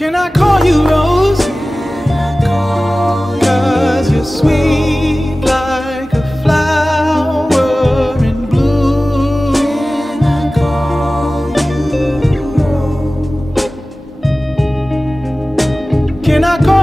Can I call you Rose? Cause you're sweet like a flower in bloom. Can I call you Rose? Can I call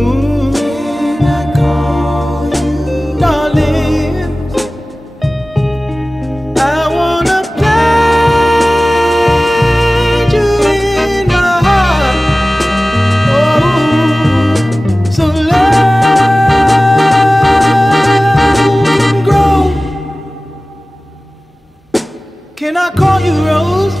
Can I call you Rose?